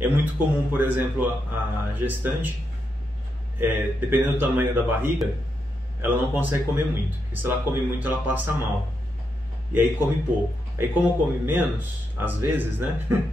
É muito comum, por exemplo, a gestante, é, dependendo do tamanho da barriga, ela não consegue comer muito. Porque se ela come muito, ela passa mal. E aí come pouco. Aí como come menos, às vezes, né?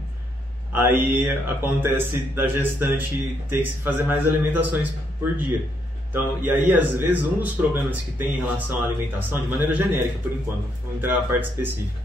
aí acontece da gestante ter que fazer mais alimentações por dia. Então, e aí às vezes um dos problemas que tem em relação à alimentação, de maneira genérica por enquanto, vamos entrar na parte específica.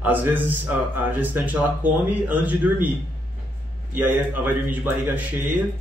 Às vezes a, a gestante ela come antes de dormir. E aí ela vai dormir de barriga cheia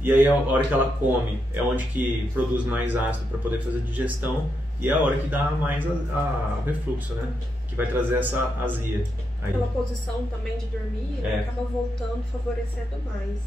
e aí a hora que ela come é onde que produz mais ácido para poder fazer digestão e é a hora que dá mais o refluxo, né? Que vai trazer essa azia. Aí. Pela posição também de dormir, é. acaba voltando, favorecendo mais.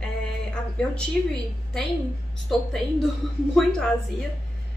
É, eu tive, tenho, estou tendo muito azia.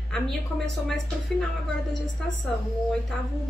A minha começou mais pro final agora da gestação, no oitavo,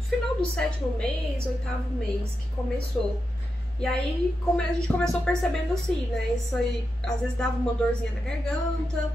final do sétimo mês, oitavo mês que começou. E aí a gente começou percebendo assim, né? Isso aí às vezes dava uma dorzinha na garganta.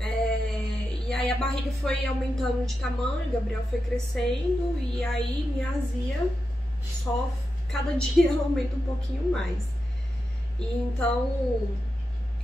É, e aí a barriga foi aumentando de tamanho, Gabriel foi crescendo e aí minha azia só cada dia ela aumenta um pouquinho mais. E então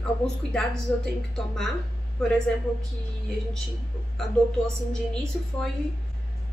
alguns cuidados eu tenho que tomar. Por exemplo, que a gente adotou assim de início foi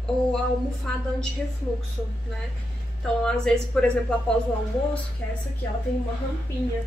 a almofada anti-refluxo, né? Então, às vezes, por exemplo, após o almoço, que é essa aqui, ela tem uma rampinha.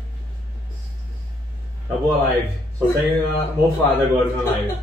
Acabou a live. Só tem a almofada agora na live.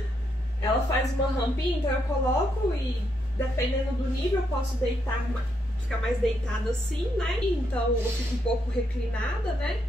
ela faz uma rampinha, então eu coloco e dependendo do nível eu posso deitar, ficar mais deitada assim, né? Então eu fico um pouco reclinada, né?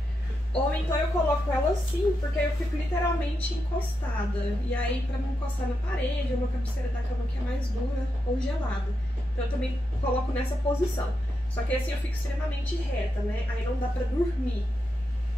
Ou então eu coloco ela assim, porque eu fico literalmente encostada. E aí, pra não encostar na parede, ou na cabeceira da cama que é mais dura ou gelada. Então eu também coloco nessa posição. Só que assim eu fico extremamente reta, né? Aí não dá pra dormir.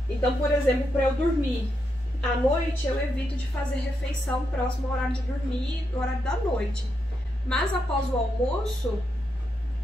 Então, por exemplo, para eu dormir à noite, eu evito de fazer refeição próximo ao horário de dormir, horário da noite. Mas após o almoço,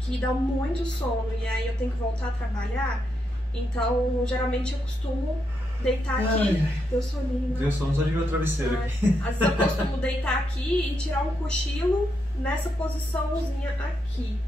que dá muito sono e aí eu tenho que voltar a trabalhar, então geralmente eu costumo deitar aqui. Ai, deu soninho. Deu sono só de ver o travesseiro Ai, Às vezes eu costumo deitar aqui e tirar um cochilo nessa posiçãozinha aqui.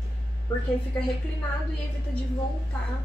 Porque aí fica reclinado e evita de voltar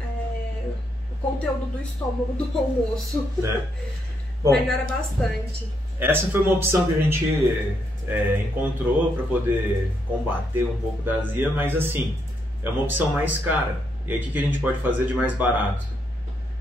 é, o conteúdo do estômago do almoço. É. Bom, Melhora bastante. Essa foi uma opção que a gente é, encontrou para poder combater um pouco da azia, mas assim, é uma opção mais cara. E aí o que a gente pode fazer de mais barato?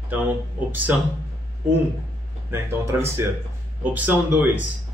Então, opção 1, um, né? então travesseiro. Opção 2,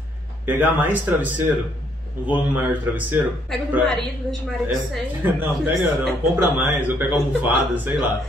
pegar mais travesseiro um volume maior de travesseiro. Pega do pra... marido, deixa o marido é... sem. não, pega não, compra mais, ou pega almofada, sei lá.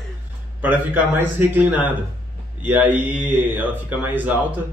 Para ficar mais reclinada. E aí ela fica mais alta.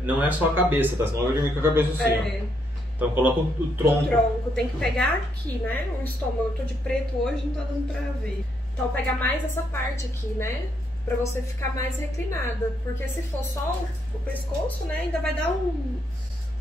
Não é só a cabeça, tá? Senão ela vai dormir com a cabeça assim, é. ó. Então coloca o, tronco. O tronco tem que pegar aqui, né? O estômago. Eu tô de preto hoje, não tá dando pra ver. Então pega mais essa parte aqui, né? Pra você ficar mais reclinada. Porque se for só o pescoço, né? Ainda vai dar um,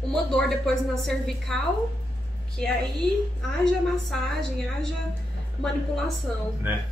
uma dor depois na cervical, que aí haja massagem, haja manipulação. Né?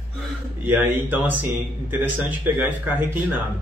E aí, então, assim, interessante pegar e ficar reclinado.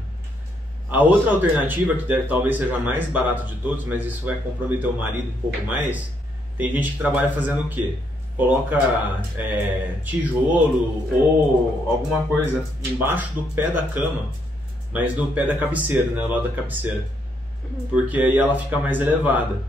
A outra alternativa, que deve, talvez seja a mais barata de todos, mas isso vai comprometer o marido um pouco mais, tem gente que trabalha fazendo o quê? Coloca é, tijolo ou alguma coisa embaixo do pé da cama, mas do pé da cabeceira, né, lado da cabeceira porque aí ela fica mais elevada.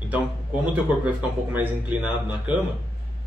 Então, como o teu corpo vai ficar um pouco mais inclinado na cama,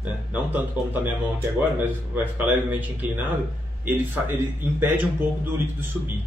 né? não tanto como está minha mão aqui agora, mas vai ficar levemente inclinado, ele, ele impede um pouco do líquido subir.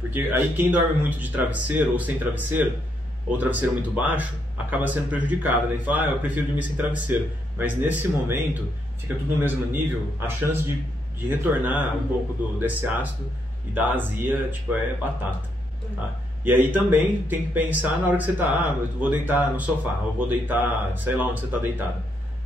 Porque aí quem dorme muito de travesseiro ou sem travesseiro, ou travesseiro muito baixo, acaba sendo prejudicado. Né? fala, ah, eu prefiro dormir sem travesseiro. Mas nesse momento, fica tudo no mesmo nível, a chance de, de retornar um pouco do, desse ácido e da azia, tipo, é batata. Tá? E aí também tem que pensar na hora que você está, ah, eu vou deitar no sofá, ou vou deitar, sei lá onde você está deitado.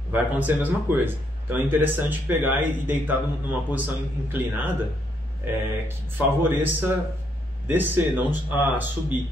Vai acontecer a mesma coisa. Então é interessante pegar e deitar numa posição inclinada é, que favoreça descer, não a subir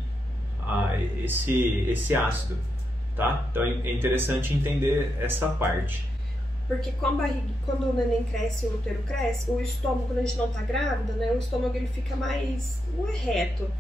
a esse, esse ácido. Tá? Então é interessante entender essa parte. Porque a barriga, quando o neném cresce, o útero cresce, o estômago, quando a gente não está grávida, né, o estômago ele fica mais, não é reto,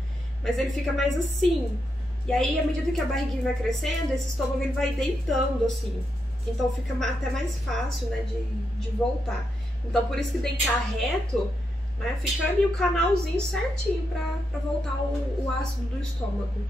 mas ele fica mais assim. E aí, à medida que a barriguinha vai crescendo, esse estômago ele vai deitando assim. Então fica até mais fácil, né, de, de voltar. Então por isso que deitar reto Né? Fica ali o canalzinho certinho pra, pra voltar o, o ácido do estômago.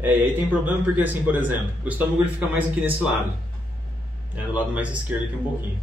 É, e aí tem problema porque, assim, por exemplo, o estômago ele fica mais aqui nesse lado, né, do lado mais esquerdo aqui um pouquinho.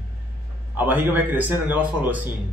A barriga vai crescendo, e ela falou assim,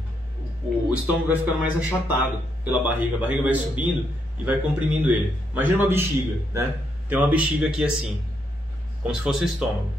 o, o estômago vai ficando mais achatado pela barriga, a barriga vai subindo e vai comprimindo ele. Imagina uma bexiga, né? Tem uma bexiga aqui assim, como se fosse o estômago.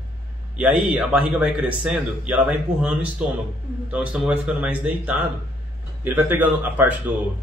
E aí a barriga vai crescendo e ela vai empurrando o estômago. Uhum. Então o estômago vai ficando mais deitado. Ele vai pegando a parte do,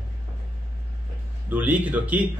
do líquido aqui,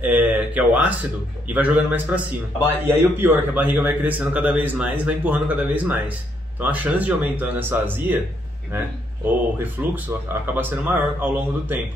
é, que é o ácido, e vai jogando mais para cima. E aí o pior, que a barriga vai crescendo cada vez mais, vai empurrando cada vez mais. Então a chance de aumentando essa azia, né, ou refluxo, acaba sendo maior ao longo do tempo,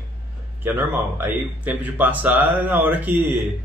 que é normal. Aí o tempo de passar é na hora que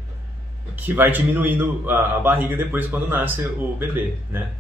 que vai diminuindo a, a barriga depois quando nasce o bebê, né?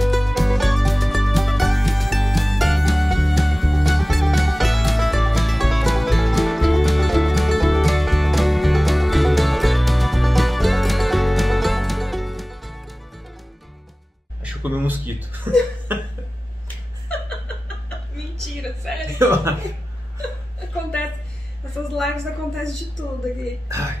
Mentira, sério? Acontece. Essas lives acontecem de tudo aqui. Ai.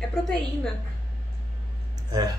É proteína. É.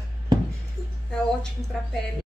É ótimo pra pele.